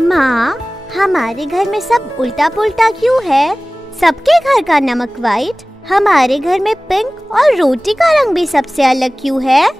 माँ, हमारे घर में सब उल्टा पुल्टा क्यों है? सबके घर का नमक वाइट हमारे घर में पिंक और रोटी का रंग भी सबसे अलग क्यों है?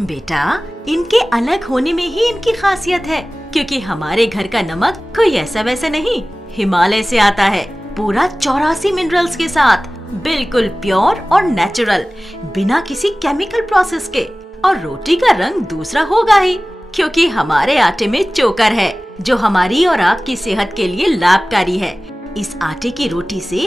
बेटा, इनके अलग होने में ही इनकी खासियत है, क्योंकि हमारे घर का नमक कोई ऐसा वैसा नहीं। हिमालय से आता है, पूरा चौरासी मिनरल्स के साथ। बिल्कुल प्योर और नेचुरल बिना किसी केमिकल प्रोसेस के। और रोटी का रंग दूसरा होगा ही, क्योंकि हमारे आटे में चोकर है। जो हमारी और आपकी सेहत के लिए लाभकारी है। इस आटे की रोटी से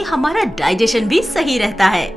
हमारा डाइजेशन भी सही रहता है।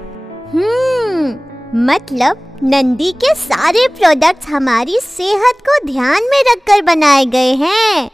हम्म मतलब नंदी के सारे प्रोडक्ट्स हमारी सेहत को ध्यान में रखकर बनाए गए हैं।